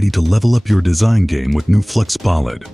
ready to level up your design game with new Flux Pulid.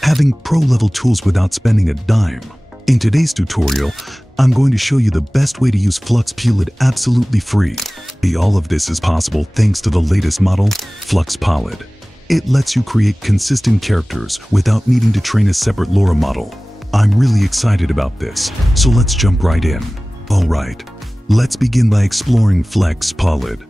Having pro-level tools without spending a dime. In today's tutorial, I'm going to show you the best way to use Flux Pulid absolutely free. The All of this is possible thanks to the latest model, Flux Pulid. It lets you create consistent characters without needing to train a separate LoRa model. I'm really excited about this, so let's jump right in. Alright, let's begin by exploring Flux Pulid.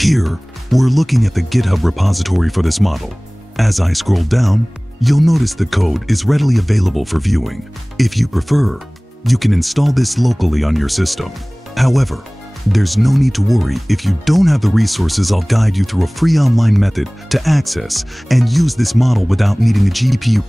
Here, we're looking at the GitHub repository for this model. As I scroll down, you'll notice the code is readily available for viewing. If you prefer, you can install this locally on your system. However, there's no need to worry if you don't have the resources I'll guide you through a free online method to access and use this model without needing a GPU.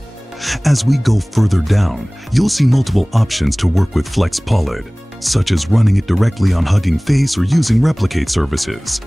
As we go further down, you'll see multiple options to work with Flux Pulid, such as running it directly on Hugging Face or using replicate services.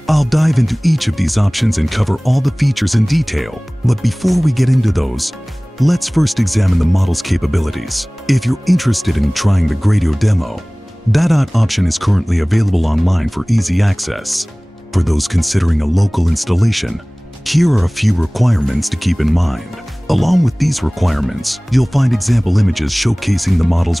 I'll dive into each of these options and cover all the features in detail, but before we get into those, let's first examine the model's capabilities. If you're interested in trying the Gradio demo, that option is currently available online for easy access. For those considering a local installation, here are a few requirements to keep in mind. Along with these requirements, you'll find example images showcasing the model's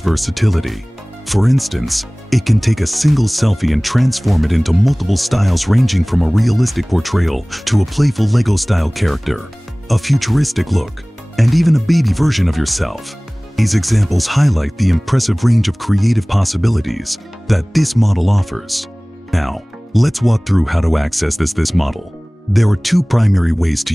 versatility. For instance, it can take a single selfie and transform it into multiple styles ranging from a realistic portrayal to a playful Lego-style character, a futuristic look, and even a baby version of yourself. These examples highlight the impressive range of creative possibilities that this model offers. Now, let's walk through how to access this, this model. There are two primary ways to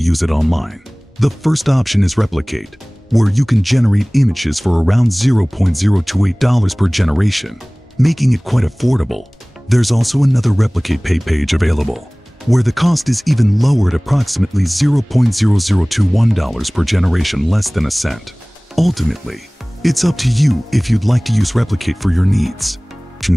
use it online. The first option is Replicate, where you can generate images for around $0.028 per generation, making it quite affordable. There's also another Replicate pay page available, where the cost is even lower at approximately $0.0021 per generation less than a cent. Ultimately, it's up to you if you'd like to use Replicate for your needs.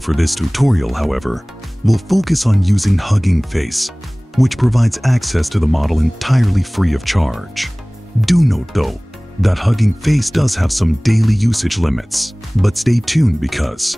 For this tutorial, however, we'll focus on using Hugging Face, which provides access to the model entirely free of charge. Do note, though, that Hugging Face does have some daily usage limits, but stay tuned because,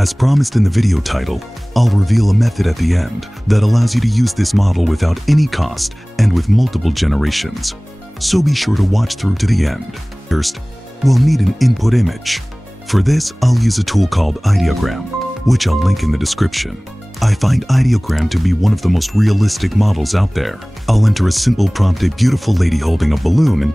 as promised in the video title, I'll reveal a method at the end that allows you to use this model without any cost and with multiple generations. So be sure to watch through to the end. First, we'll need an input image. For this, I'll use a tool called Ideogram, which I'll link in the description. I find Ideogram to be one of the most realistic models out there. I'll enter a simple prompt, a beautiful lady holding a balloon and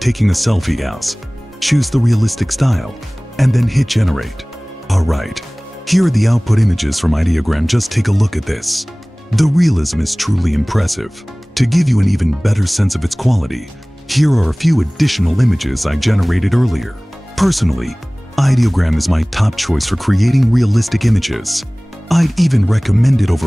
taking a selfie as. Choose the realistic style, and then hit generate. Alright, here are the output images from Ideogram, just take a look at this. The realism is truly impressive. To give you an even better sense of its quality, here are a few additional images I generated earlier. Personally, Ideogram is my top choice for creating realistic images. I'd even recommend it over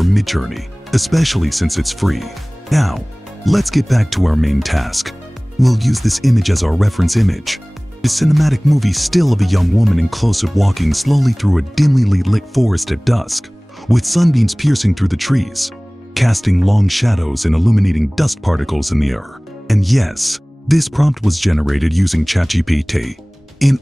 Midjourney, especially since it's free. Now, let's get back to our main task. We'll use this image as our reference image. A cinematic movie still of a young woman in close-up walking slowly through a dimly lit forest at dusk, with sunbeams piercing through the trees, casting long shadows and illuminating dust particles in the air. And yes, this prompt was generated using ChatGPT. In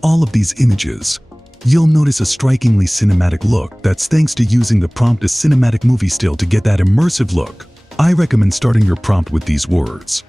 all of these images, you'll notice a strikingly cinematic look that's thanks to using the prompt a cinematic movie still to get that immersive look. I recommend starting your prompt with these words.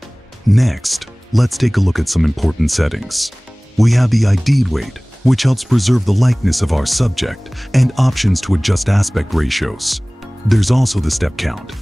Next, let's take a look at some important settings. We have the ID weight, which helps preserve the likeness of our subject, and options to adjust aspect ratios. There's also the step count,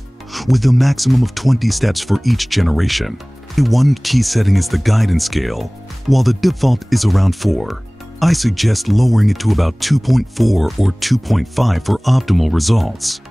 with a maximum of 20 steps for each generation. One key setting is the guidance scale, while the default is around 4, I suggest lowering it to about 2.4 or 2.5 for optimal results.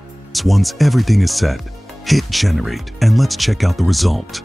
Once everything is set, hit generate and let's check out the result.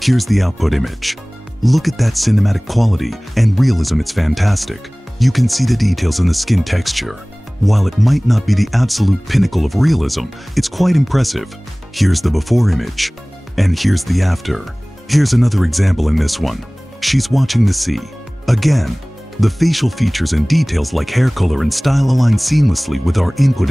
Here's the output image. Look at that cinematic quality and realism, it's fantastic. You can see the details in the skin texture. While it might not be the absolute pinnacle of realism, it's quite impressive. Here's the before image. And here's the after. Here's another example in this one. She's watching the sea. Again, the facial features and details like hair color and style align seamlessly with our input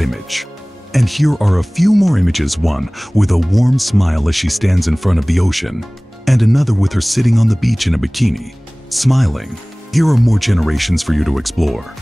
image. And here are a few more images, one with a warm smile as she stands in front of the ocean, and another with her sitting on the beach in a bikini, smiling. Here are more generations for you to explore.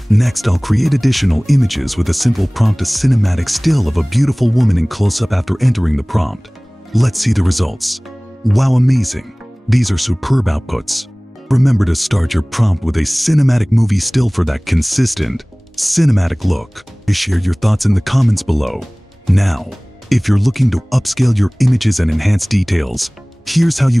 Next, I'll create additional images with a simple prompt a cinematic still of a beautiful woman in close-up after entering the prompt. Let's see the results. Wow, amazing! These are superb outputs. Remember to start your prompt with a cinematic movie still for that consistent, cinematic look. Share your thoughts in the comments below. Now, if you're looking to upscale your images and enhance details, here's how you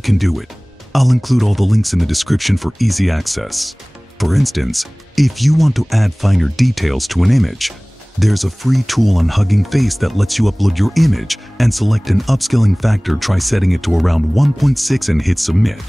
can do it. I'll include all the links in the description for easy access. For instance, if you want to add finer details to an image, there's a free tool on Hugging Face that lets you upload your image and select an upscaling factor try setting it to around 1.6 and hit submit.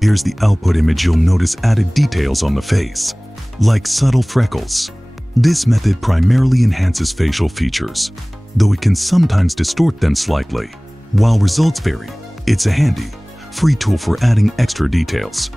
Here's the output image you'll notice added details on the face, like subtle freckles. This method primarily enhances facial features, though it can sometimes distort them slightly. While results vary, it's a handy, free tool for adding extra details.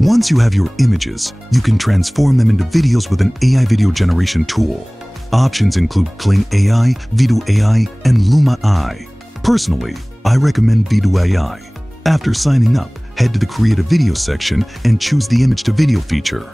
Once you have your images, you can transform them into videos with an AI video generation tool. Options include Kling AI, Vidu AI, and Luma AI. Personally, I recommend Vidu AI. After signing up, head to the Create a Video section and choose the Image to Video feature.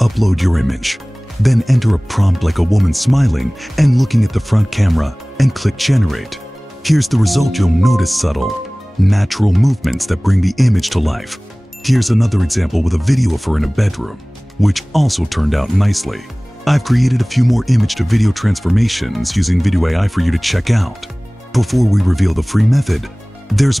Upload your image. Then enter a prompt like a woman smiling and looking at the front camera and click Generate. Here's the result you'll notice subtle, natural movements that bring the image to life. Here's another example with a video of her in a bedroom, which also turned out nicely. I've created a few more image-to-video transformations using Vidu AI for you to check out. Before we reveal the free method, there's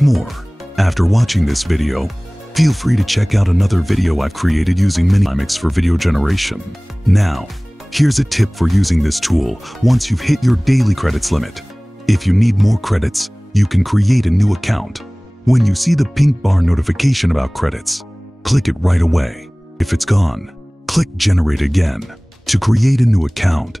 more. After watching this video, feel free to check out another video I've created using MiniMax for video generation. Now, here's a tip for using this tool once you've hit your daily credits limit. If you need more credits, you can create a new account when you see the pink bar notification about credits, click it right away. If it's gone, click Generate again. To create a new account,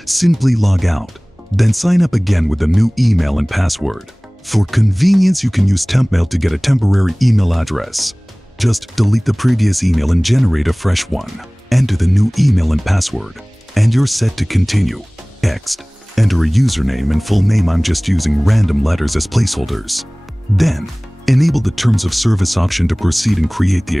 simply log out, then sign up again with a new email and password. For convenience, you can use TempMail to get a temporary email address. Just delete the previous email and generate a fresh one. Enter the new email and password, and you're set to continue. Next, enter a username and full name I'm just using random letters as placeholders. Then, Enable the Terms of Service option to proceed and create the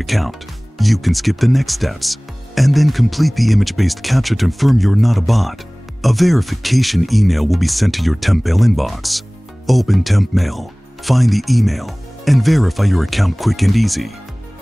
account. You can skip the next steps and then complete the image-based captcha to confirm you're not a bot. A verification email will be sent to your TempMail inbox. Open TempMail, find the email, and verify your account quick and easy.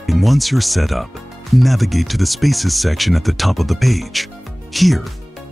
And once you're set up, navigate to the Spaces section at the top of the page. Here,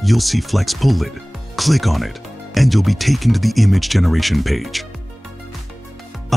you'll see Flux Pulid. Click on it, and you'll be taken to the image generation page.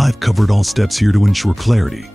I've covered all steps here to ensure clarity.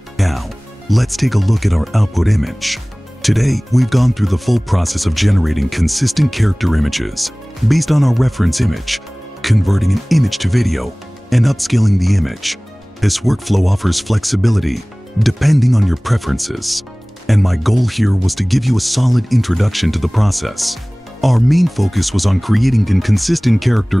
Now, let's take a look at our output image. Today, we've gone through the full process of generating consistent character images based on our reference image, converting an image to video, and upscaling the image. This workflow offers flexibility depending on your preferences. And my goal here was to give you a solid introduction to the process. Our main focus was on creating inconsistent character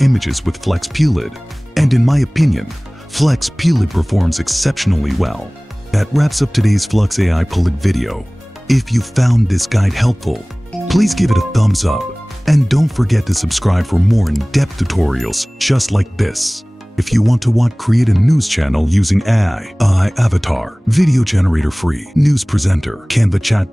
images with Flux Pulid, and in my opinion, Flux Pulid performs exceptionally well. That wraps up today's Flux AI Pulid video. If you found this guide helpful, please give it a thumbs up and don't forget to subscribe for more in-depth tutorials just like this. If you want to watch create a news channel using AI, AI Avatar, Video Generator Free, News Presenter, Canva Chat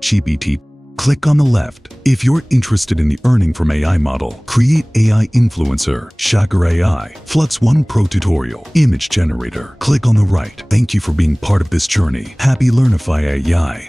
GPT, Click on the left. If you're interested in the earning from AI model, create AI influencer, Shaker AI, Flux One Pro tutorial, image generator. Click on the right. Thank you for being part of this journey. Happy Learnify AI.